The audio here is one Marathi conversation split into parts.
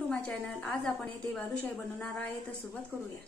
टू माय चॅनल आज आपण येथे बालुशाही बनवणार आहे. तर सुरुवात करूया.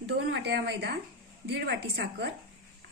दोन वाट्या मैदा दीड वाटी साखर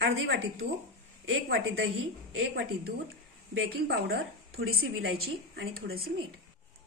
अर्धी वाटी तूप एक वाटी दही एक वाटी दूध बेकिंग पावडर थोडीशी विलायची आणि थोडीशी मीठ.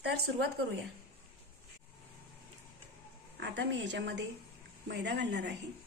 तर सुरुवात करूया. आता मी याच्यामध्ये मैदा घालणार आहे.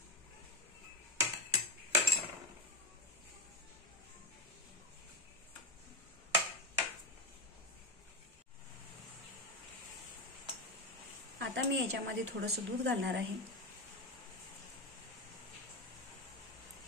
आता मी याच्यामध्ये थोडंसं दूध घालणार आहे.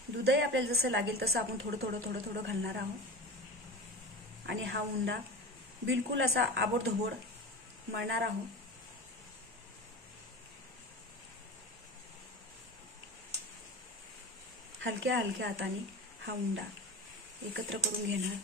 दूधही आपल्याला जसं लागेल तसं आपण थोडं थोडं थोडं थोडं घालणार आहोत. आणि हा उंडा बिलकुल असा आबोडधोबोड मळणार आहोत. हलक्या हलक्या हाताने हा उंडा एकत्र करून घेणार.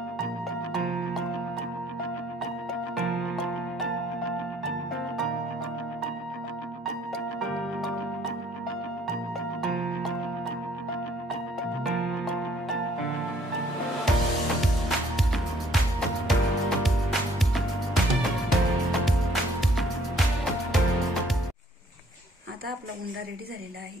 उंडा रेडी झालेला आहे.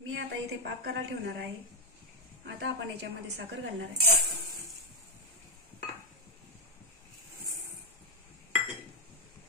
मी आता इथे पाक करायला ठेवणार आहे. आता आपण याच्यामध्ये साखर घालणार आहे.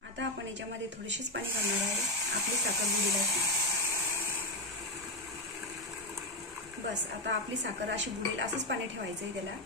आता आपण याच्यामध्ये थोडीशीच पाणी घालणार आहे. आपली साखर बुडेल बस आता आपली साखर अशी बुडेल असंच पाणी ठेवायचं आहे त्याला.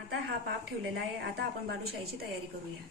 आता हा पाक ठेवलेला आहे. आता आपण बालुशाहीची तयारी करूया.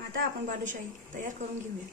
आता आपण बालुशाही तयार करून घेऊया.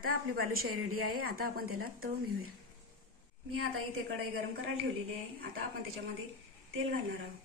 आता आपली बालुशाही रेडी आहे. आता आपण त्याला तळून घेऊया. मी आता इथे कढई गरम करायला ठेवलेली आहे. आता आपण त्याच्यामध्ये तेल घालणार आहोत.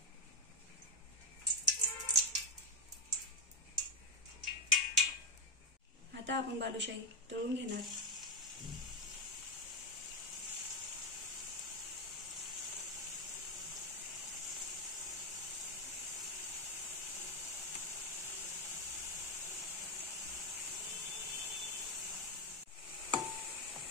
आता आपण बालुशाही तळून घेणार.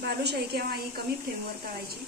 बालूशाही किंवा ही कमी फ्लेमवर तळायची?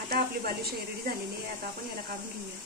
आता आपली बालूशाही रेडी झालेली आहे आता आपण याला काढून घेऊया.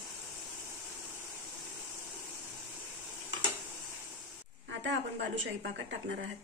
आता आपण बालूशाही पाकात टाकणार आहात.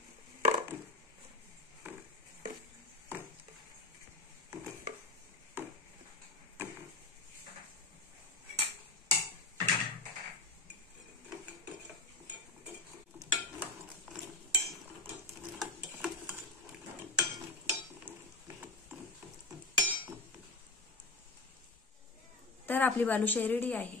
तर आपली बालुशाही रेडी आहे.